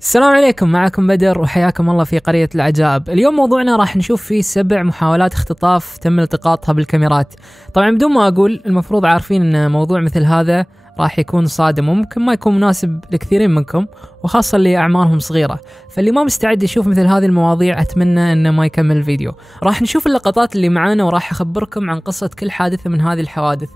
السلام عليكم معكم بدر وحياكم الله في قرية العجائب. اليوم موضوعنا راح نشوف فيه سبع محاولات اختطاف تم التقاطها بالكاميرات. طبعا بدون ما أقول المفروض عارفين أن موضوع مثل هذا راح يكون صادم وممكن ما يكون مناسب لكثيرين منكم وخاصة اللي أعمارهم صغيرة. فاللي ما مستعد يشوف مثل هذه المواضيع أتمنى أنه ما يكمل الفيديو. راح نشوف اللقطات اللي معانا وراح أخبركم عن قصة كل حادثة من هذه الحوادث.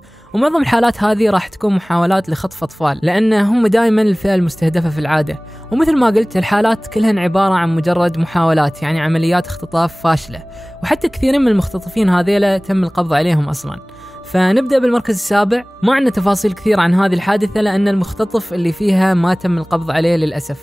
ومعظم الحالات هذه راح تكون محاولات لخطف أطفال لأن هم دائما الفئة المستهدفة في العادة. ومثل ما قلت الحالات كلهن عبارة عن مجرد محاولات يعني عمليات اختطاف فاشلة. وحتى كثيرين من المختطفين هذيلا تم القبض عليهم أصلا. فنبدأ بالمركز السابع. ما عندنا تفاصيل كثير عن هذه الحادثة لأن المختطف اللي فيها ما تم القبض عليه للأسف.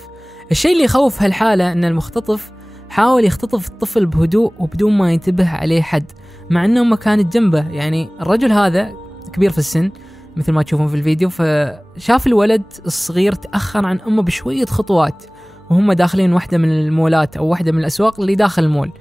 الشيء اللي يخوف هالحالة أن المختطف حاول يختطف الطفل بهدوء وبدون ما ينتبه عليه حد مع أنه ما كانت جنبه يعني الرجل هذا كبير في السن مثل ما تشوفون في الفيديو. فشاف الولد الصغير تأخر عن أمه بشوية خطوات وهم داخلين واحدة من المولات أو واحدة من الأسواق اللي داخل المول.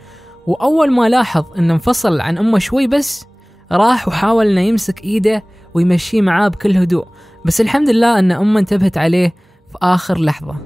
وأول ما لاحظ أنه انفصل عن أمه شوي بس راح وحاول إنه يمسك إيده ويمشيه معاه بكل هدوء. بس الحمد لله إن أمه انتبهت عليه في آخر لحظة.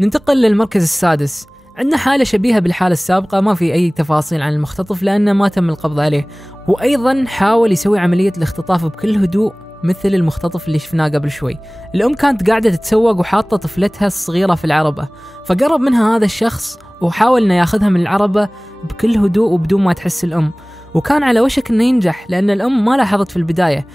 ننتقل للمركز السادس. عندنا حالة شبيهة بالحالة السابقة ما في أي تفاصيل عن المختطف لأنه ما تم القبض عليه. وأيضا حاول يسوي عملية الاختطاف بكل هدوء مثل المختطف اللي شفناه قبل شوي. الأم كانت قاعدة تتسوق وحاطة طفلتها الصغيرة في العربة. فقرب منها هذا الشخص وحاول إنه ياخذها من العربة بكل هدوء وبدون ما تحس الأم. وكان على وشك إنه ينجح لأن الأم ما لاحظت في البداية.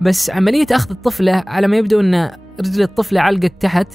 بس عملية أخذ الطفلة على ما يبدو أن رجل الطفلة علقت تحت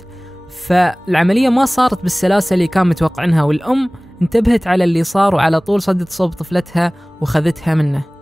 فالعملية ما صارت بالسلاسة اللي كان متوقعينها والأم انتبهت على اللي صار وعلى طول صدت صوب طفلتها وخذتها منه.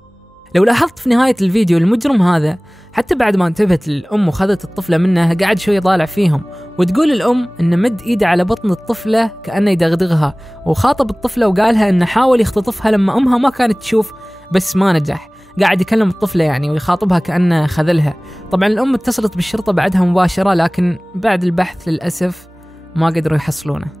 لو لاحظت في نهاية الفيديو المجرم هذا حتى بعد ما انتبهت الأم وخذت الطفلة منها قاعد شوي يطالع فيهم وتقول الأم إنه مد إيده على بطن الطفلة كأنه يدغدغها وخاطب الطفلة وقالها إنه حاول يختطفها لما أمها ما كانت تشوف بس ما نجح. قاعد يكلم الطفلة يعني ويخاطبها كأنه خذلها. طبعا الأم اتصلت بالشرطة بعدها مباشرة لكن بعد البحث للأسف ما قدروا يحصلونه.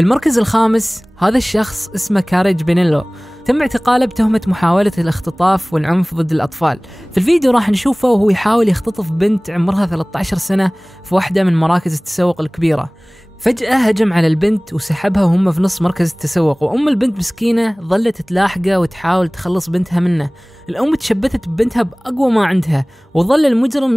في المركز الخامس هذا الشخص اسمه كاريج بينيلو. تم اعتقاله بتهمة محاولة الاختطاف والعنف ضد الأطفال. في الفيديو راح نشوفه وهو يحاول يختطف بنت عمرها 13 سنة في واحدة من مراكز التسوق الكبيرة. فجأة هجم على البنت وسحبها وهم في نص مركز التسوق وأم البنت مسكينة ظلت تلاحقة وتحاول تخلص بنتها منه. الأم تشبثت ببنتها بأقوى ما عندها وظل المجرم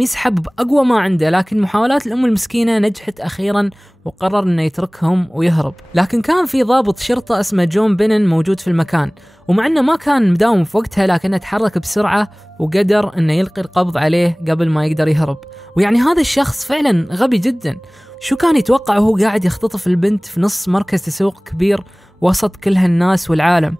يسحب بأقوى ما عنده لكن محاولات الأم المسكينة نجحت أخيرا وقرر إنه يتركهم ويهرب. لكن كان في ضابط شرطة اسمه جون بينن موجود في المكان ومع إنه ما كان مداوم في وقتها لكنه تحرك بسرعة وقدر إنه يلقي القبض عليه قبل ما يقدر يهرب. ويعني هذا الشخص فعلا غبي جدا. شو كان يتوقع وهو قاعد يختطف البنت في نص مركز تسوق كبير وسط كل هالناس والعالم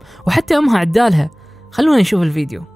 وحتى أمها عدالها. خلونا نشوف الفيديو.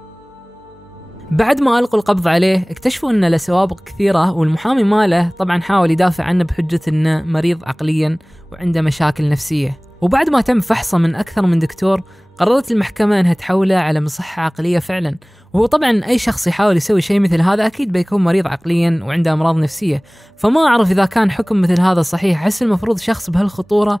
بعد ما ألقوا القبض عليه اكتشفوا أن له سوابق كثيرة والمحامي ماله طبعا حاول يدافع عنه بحجة أنه مريض عقليا وعنده مشاكل نفسية. وبعد ما تم فحصه من أكثر من دكتور قررت المحكمة أنها تحوله على مصحة عقلية فعلا. وهو طبعا أي شخص يحاول يسوي شيء مثل هذا أكيد بيكون مريض عقليا وعنده أمراض نفسية. فما أعرف إذا كان حكم مثل هذا صحيح أحس المفروض شخص بهالخطورة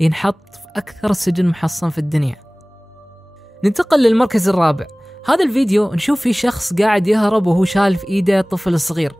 ينحط في أكثر سجن محصن في الدنيا؟ ننتقل للمركز الرابع. هذا الفيديو نشوف فيه شخص قاعد يهرب وهو شال في إيده طفل صغير.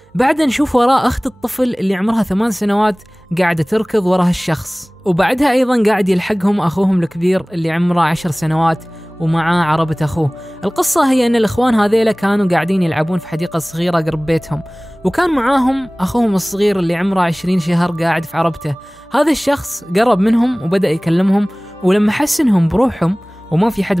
بعدها نشوف وراه أخت الطفل اللي عمرها ثمان سنوات قاعدة تركض ورا هالشخص وبعدها أيضا قاعد يلحقهم أخوهم الكبير اللي عمره عشر سنوات ومعاه عربة أخوه. القصة هي أن الإخوان هذيلا كانوا قاعدين يلعبون في حديقة صغيرة قرب بيتهم. وكان معاهم أخوهم الصغير اللي عمره عشرين شهر قاعد في عربته. هذا الشخص قرب منهم وبدأ يكلمهم ولما حس إنهم بروحهم وما في حد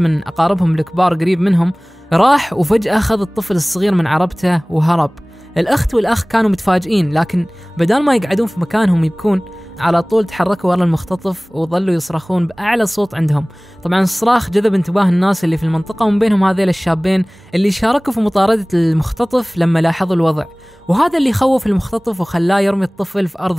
من أقاربهم الكبار قريب منهم راح وفجأة أخذ الطفل الصغير من عربته وهرب. الأخت والأخ كانوا متفاجئين لكن بدال ما يقعدون في مكانهم يبكون على طول تحركوا ورا المختطف وظلوا يصرخون بأعلى صوت عندهم. طبعا الصراخ جذب انتباه الناس اللي في المنطقة ومن بينهم هذيل الشابين اللي شاركوا في مطاردة المختطف لما لاحظوا الوضع. وهذا اللي خوف المختطف وخلاه يرمي الطفل في أرض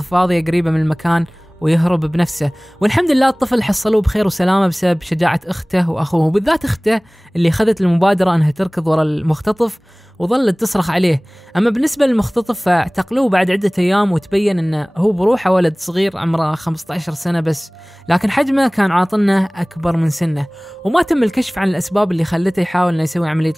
فاضية قريبة من المكان ويهرب بنفسه. والحمد لله الطفل حصلوه بخير وسلامة بسبب شجاعة أخته وأخوه. وبالذات أخته اللي خذت المبادرة أنها تركض ورا المختطف وظلت تصرخ عليه. أما بالنسبة للمختطف فاعتقلوه بعد عدة أيام وتبين أنه هو بروحه ولد صغير عمره 15 سنة بس. لكن حجمه كان عاطنه أكبر من سنه. وما تم الكشف عن الأسباب اللي خلته يحاول أنه يسوي عملية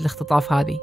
الاختطاف هذه.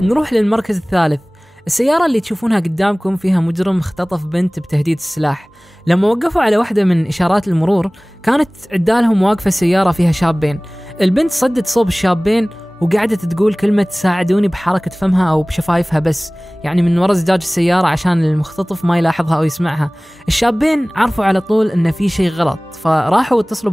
نروح للمركز الثالث. السيارة اللي تشوفونها قدامكم فيها مجرم اختطف بنت بتهديد السلاح. لما وقفوا على واحدة من إشارات المرور كانت عدالهم واقفة سيارة فيها شابين. البنت صدت صوب الشابين وقعدت تقول كلمة ساعدوني بحركة فمها أو بشفايفها بس يعني من ورا زجاج السيارة عشان المختطف ما يلاحظها أو يسمعها. الشابين عرفوا على طول أن في شيء غلط فراحوا واتصلوا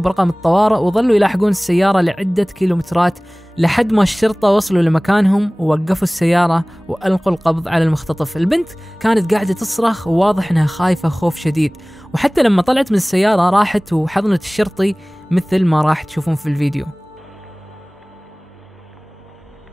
برقم الطوارئ وظلوا يلاحقون السيارة لعدة كيلومترات لحد ما الشرطة وصلوا لمكانهم ووقفوا السيارة وألقوا القبض على المختطف. البنت كانت قاعدة تصرخ وواضح أنها خايفة خوف شديد. وحتى لما طلعت من السيارة راحت وحضنت الشرطي مثل ما راح تشوفون في الفيديو.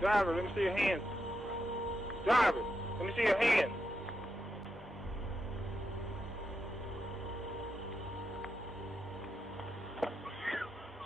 Driver, let me see your hands. Driver, let me see your hands.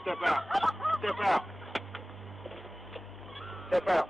Step out. Step out. Step out.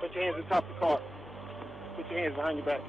Put your hands on top of the car. Put your hands behind your back.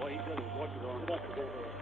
What he's doing is walking around.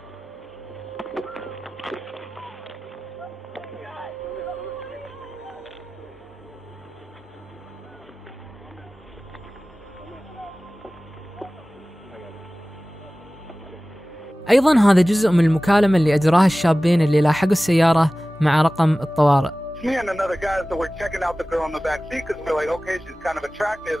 أيضا هذا جزء من المكالمة اللي أجراها الشابين اللي لاحقوا السيارة مع رقم الطوارئ me and another guy that were checking out the girl in the back seat because we're like, okay, she's kind of attractive.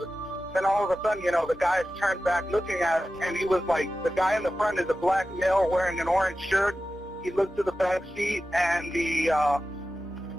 Then all of a sudden, you know, the guy turned back looking at it, and he was like, the guy in the front is a black male wearing an orange shirt. He looked to the back seat, and the uh,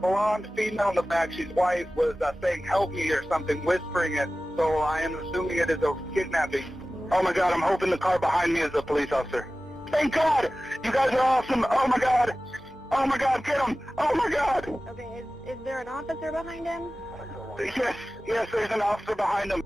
blonde female in the back, she's white, was uh, saying, help me or something, whispering it. So I am assuming it is a kidnapping. Oh my God, I'm hoping the car behind me is a police officer. Thank God! You guys are awesome! Oh my God! Oh my God, get him! Oh my God! Okay, is, is there an officer behind him? Yes, yes, there's an officer behind him.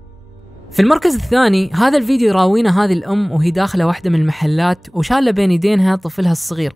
في المركز الثاني هذا الفيديو يراوينا هذه الأم وهي داخلة واحدة من المحلات وشالة بين يدينها طفلها الصغير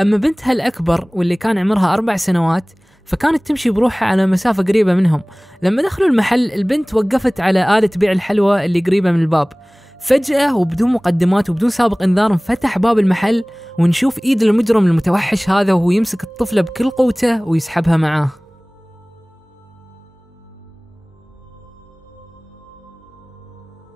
أما بنتها الأكبر واللي كان عمرها أربع سنوات فكانت تمشي بروحها على مسافة قريبة منهم لما دخلوا المحل البنت وقفت على آلة بيع الحلوى اللي قريبة من الباب فجأة وبدون مقدمات وبدون سابق إنذار انفتح باب المحل ونشوف إيد المجرم المتوحش هذا وهو يمسك الطفلة بكل قوته ويسحبها معاه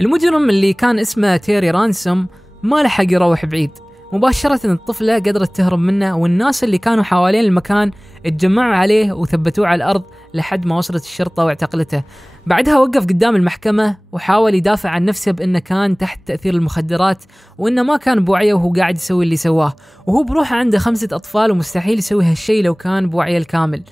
المجرم اللي كان اسمه تيري رانسوم ما لحق يروح بعيد. مباشرة الطفلة قدرت تهرب منه والناس اللي كانوا حوالين المكان اتجمعوا عليه وثبتوه على الأرض لحد ما وصلت الشرطة واعتقلته. بعدها وقف قدام المحكمة وحاول يدافع عن نفسه بأنه كان تحت تأثير المخدرات وأنه ما كان بوعيه وهو قاعد يسوي اللي سواه. وهو بروحه عنده خمسة أطفال ومستحيل يسوي هالشيء لو كان بوعيه الكامل.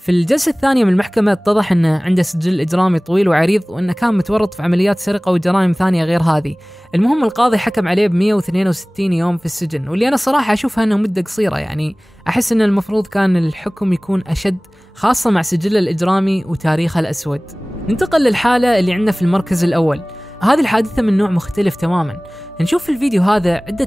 في الجلسة الثانية من المحكمة اتضح انه عنده سجل إجرامي طويل وعريض وإنه كان متورط في عمليات سرقة وجرائم ثانية غير هذه. المهم القاضي حكم عليه ب 162 يوم في السجن واللي أنا صراحة أشوفها إنه مدة قصيرة يعني أحس إن المفروض كان الحكم يكون أشد خاصة مع سجله الإجرامي وتاريخه الأسود. ننتقل للحالة اللي عندنا في المركز الأول. هذه الحادثة من نوع مختلف تماما نشوف في الفيديو هذا عدة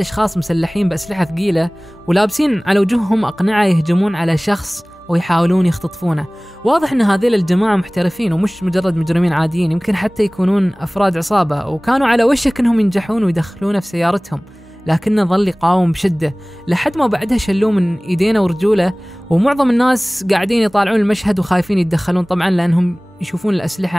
أشخاص مسلحين بأسلحة ثقيلة ولابسين على وجوههم أقنعة يهجمون على شخص ويحاولون يختطفونه. واضح إن هذيل الجماعة محترفين ومش مجرد مجرمين عاديين يمكن حتى يكونون أفراد عصابة وكانوا على وشك إنهم ينجحون ويدخلونه في سيارتهم. لكنه ظل يقاوم بشدة. لحد ما بعدها شلوه من إيدينه ورجوله ومعظم الناس قاعدين يطالعون المشهد وخايفين يتدخلون طبعا لأنهم يشوفون الأسلحة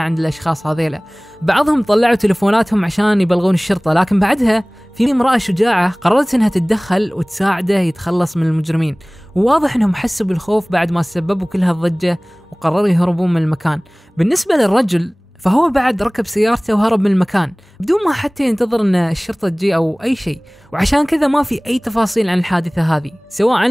عند الأشخاص هذيلا. بعضهم طلعوا تلفوناتهم عشان يبلغون الشرطة لكن بعدها في امرأة شجاعة قررت إنها تتدخل وتساعده يتخلص من المجرمين. وواضح إنهم حسوا بالخوف بعد ما سببوا كل هالضجة وقرروا يهربون من المكان. بالنسبة للرجل فهو بعد ركب سيارته وهرب من المكان بدون ما حتى ينتظر إن الشرطة تجي أو أي شيء. وعشان كذا ما في أي تفاصيل عن الحادثة هذه سواء عن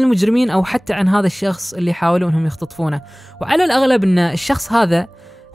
المجرمين أو حتى عن هذا الشخص اللي حاولوا إنهم يختطفونه. وعلى الأغلب إن الشخص هذا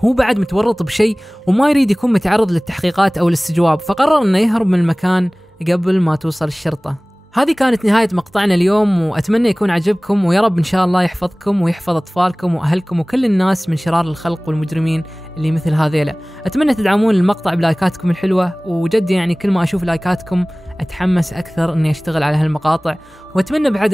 هو بعد متورط بشيء وما يريد يكون متعرض للتحقيقات أو الاستجواب فقرر إنه يهرب من المكان قبل ما توصل الشرطة. هذه كانت نهاية مقطعنا اليوم وأتمنى يكون عجبكم ويا رب إن شاء الله يحفظكم ويحفظ أطفالكم وأهلكم وكل الناس من شرار الخلق والمجرمين اللي مثل هذيلا. أتمنى تدعمون المقطع بلايكاتكم الحلوة وجد يعني كل ما أشوف لايكاتكم أتحمس أكثر إني أشتغل على هالمقاطع وأتمنى بعد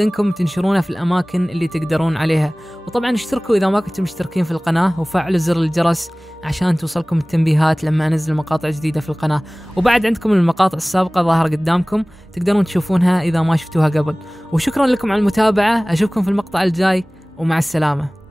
أنكم تنشرونها في الأماكن اللي تقدرون عليها. وطبعا اشتركوا إذا ما كنتم مشتركين في القناة وفعلوا زر الجرس عشان توصلكم التنبيهات لما أنزل مقاطع جديدة في القناة. وبعد عندكم المقاطع السابقة ظاهرة قدامكم تقدرون تشوفونها إذا ما شفتوها قبل. وشكرا لكم على المتابعة أشوفكم في المقطع الجاي ومع السلامة.